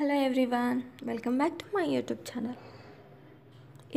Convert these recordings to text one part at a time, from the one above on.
Hello everyone welcome back to my YouTube channel.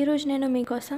ఈరోజు నేను మీకోసం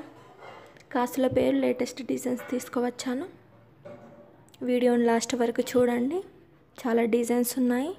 కాసుల పేరు లేటెస్ట్ డిజైన్స్ తీసుకువచ్చాను. వీడియోని లాస్ట్ వరకు చూడండి. చాలా డిజైన్స్ ఉన్నాయి.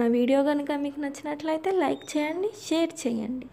నా వీడియో కనుక మీకు నచ్చినట్లయితే లైక్ చేయండి షేర్ చేయండి.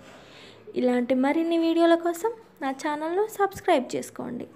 ఇలాంటి మరిన్ని వీడియోల కోసం నా ఛానల్ను సబ్స్క్రైబ్ చేసుకోండి.